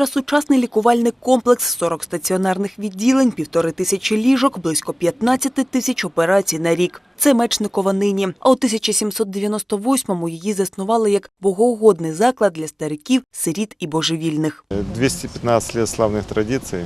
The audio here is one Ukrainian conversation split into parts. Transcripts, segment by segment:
ультрасучасний лікувальний комплекс, 40 стаціонарних відділень, півтори тисячі ліжок, близько 15 тисяч операцій на рік. Це Мечникова нині. А у 1798-му її заснували як богоугодний заклад для стариків, сиріт і божевільних. 215 лет славных традиций.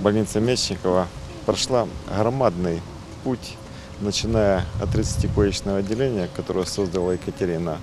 Больница Мечникова прошла громадный путь, начиная от 30-коечного отделения, которое создала Екатерина,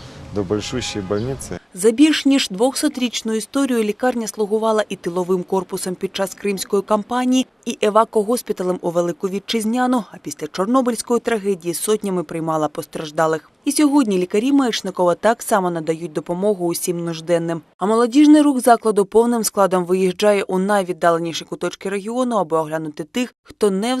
до большущей больницы. За більш ніж 200-річну історію лікарня слугувала і тиловим корпусом під час кримської кампанії, і евакогоспіталем у Велику Вітчизняну, а після Чорнобильської трагедії сотнями приймала постраждалих. І сьогодні лікарі Мечникова так само надають допомогу усім нужденним. А молодіжний рух закладу повним складом виїжджає у найвіддаленіші куточки регіону, аби оглянути тих, хто не в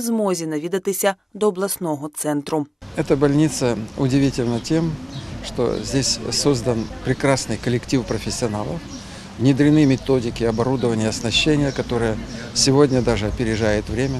змозі навідатися до обласного центру. Эта больница удивительна тем, что здесь создан прекрасный коллектив профессионалов, внедрены методики оборудования, оснащения, которые сегодня даже опережает время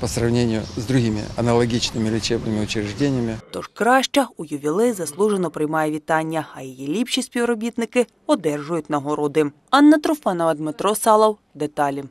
по сравнению с другими аналогичными лечебными учреждениями. Тож краща у ювілей заслужено приймає вітання, а її ліпші співробітники одержують нагороди. Анна Трофанова, Дмитро Салов. Деталі.